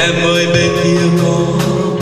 em ơi, bên kia có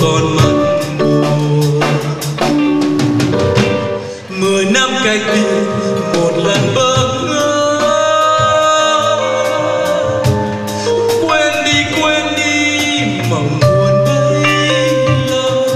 con mắt buồn. Mười năm cách biệt một lần bơ ngơ quên đi quên đi, mong buồn bấy lâu.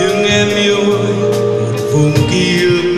Nhưng em yêu ơi vùng ký ức.